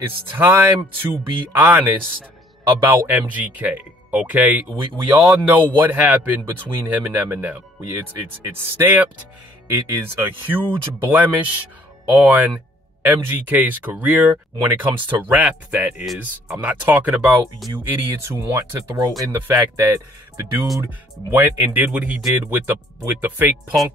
it's time to be honest about MGK. Okay, we we all know what happened between him and Eminem. We it's it's it's stamped. It is a huge blemish on MGK's career when it comes to rap, that is. I'm not talking about you idiots who want to throw in the fact that the dude went and did what he did with the with the fake punk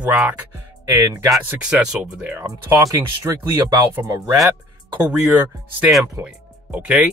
rock and got success over there. I'm talking strictly about from a rap career standpoint, okay?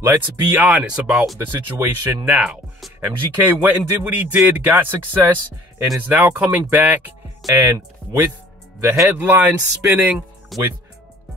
Let's be honest about the situation now. MGK went and did what he did, got success, and is now coming back. And with the headlines spinning, with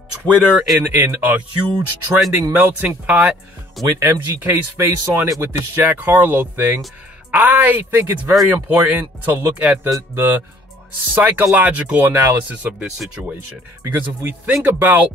Twitter in, in a huge trending melting pot, with MGK's face on it with this Jack Harlow thing, I think it's very important to look at the, the psychological analysis of this situation. Because if we think about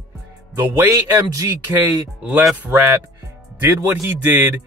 the way MGK left rap, did what he did,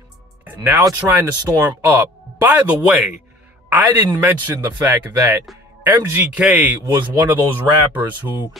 and now trying to storm up. By the way, I didn't mention the fact that MGK was one of those rappers who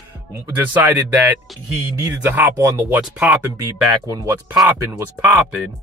decided that he needed to hop on the What's Poppin' beat back when What's Poppin' was poppin'.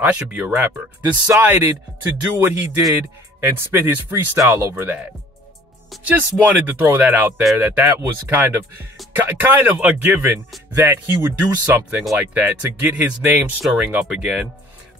I should be a rapper. Decided to do what he did and spit his freestyle over that just wanted to throw that out there that that was kind of kind of a given that he would do something like that to get his name stirring up again.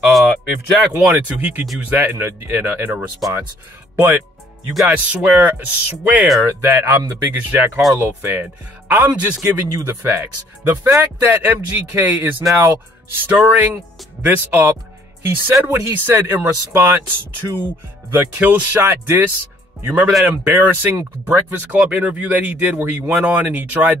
Uh, if Jack wanted to, he could use that in a in a in a response. But you guys swear swear that I'm the biggest Jack Harlow fan. I'm just giving you the facts. The fact that MGK is now stirring this up. He said what he said in response to the Killshot diss you remember that embarrassing Breakfast Club interview that he did where he went on and he tried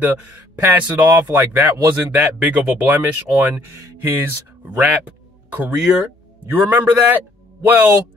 to pass it off like that wasn't that big of a blemish on his rap career? You remember that? Well,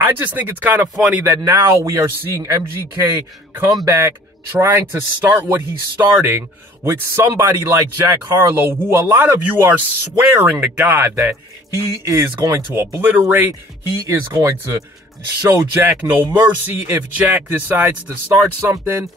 I just think it's kind of funny that now we are seeing MGK come back trying to start what he's starting with somebody like Jack Harlow, who a lot of you are swearing to God that he is going to obliterate, he is going to show Jack no mercy if Jack decides to start something.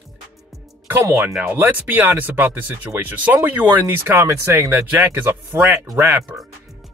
Come on now, let's be honest about the situation. Some of you are in these comments saying that Jack is a frat rapper,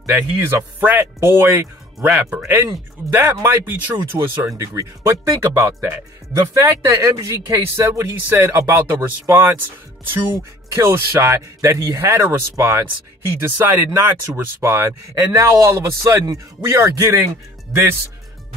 that he is a frat boy rapper. And that might be true to a certain degree. But think about that. The fact that MGK said what he said about the response to Killshot, that he had a response, he decided not to respond, and now all of a sudden we are getting this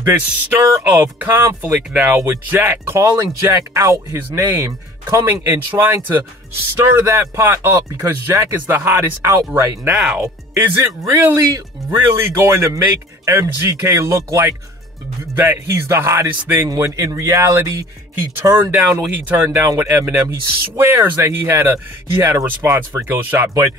this stir of conflict now with Jack calling Jack out his name, coming and trying to stir that pot up because Jack is the hottest out right now. Is it really, really going to make MGK look like that he's the hottest thing when in reality he turned down what he turned down with Eminem. He swears that he had a he had a response for Killshot, but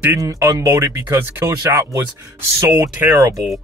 didn't unload it because Killshot was so terrible.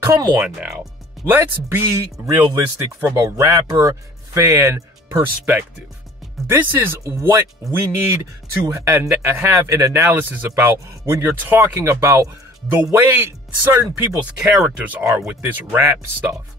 Come on now. Let's be realistic from a rapper fan perspective. This is what we need to have an analysis about when you're talking about the way certain people's characters are with this rap stuff.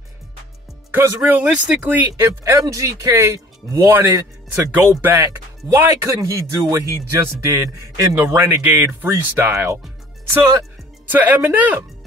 Because realistically, if MGK wanted to go back, why couldn't he do what he just did in the Renegade freestyle to, to Eminem?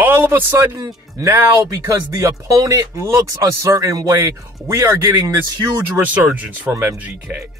All of a sudden now because the opponent looks a certain way we are getting this huge resurgence from mgk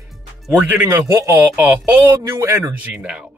we're getting a, a, a, whole new energy now.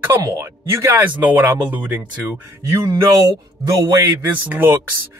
Come on. You guys know what i'm alluding to. You know the way this looks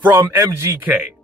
from mgk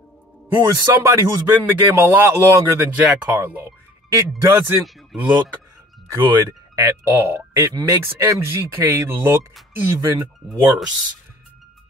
who is somebody who's been in the game a lot longer than jack harlow. It doesn't look good at all. It makes MGK look even worse.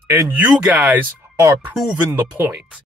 And you guys are proving the point.